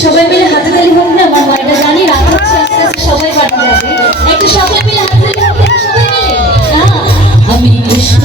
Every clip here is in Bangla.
সবাই মিলে হাতে তালি হোক না আমার মায়েরা জানি রাখা হচ্ছে, আস্তে আস্তে সবাই বাড়তে যাবে। একটু সবাই মিলে হাতে তালি হোক সবাই মিলে? আমি কৃষ্ণ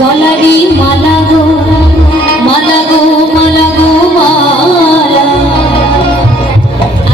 গলারি মালা গো মালা গো মালা। গো মালা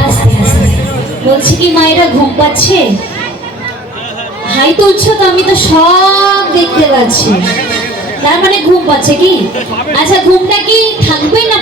আস্তে আস্তে। বলছি কি, মায়েরা, ঘুম পাচ্ছে? হাই তুলছো তো, আমি তো সব দেখতে পাচ্ছি। তার মানে ঘুম পাচ্ছে কি? আচ্ছা ঘুমটা কি থাকবেই না?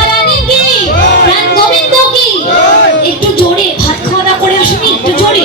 প্রাণ গোবিন্দ কি? একটু জোরে, ভাত খাওয়া করে আসুন একটু জোরে।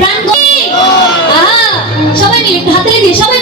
প্রাণ গোবিন্দ সবাই মিলে হাতে দিয়ে সবাই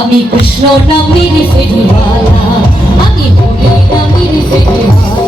আমি কৃষ্ণ নামের ফেরিওয়ালা আমি বলি নামের ফেরিওয়ালা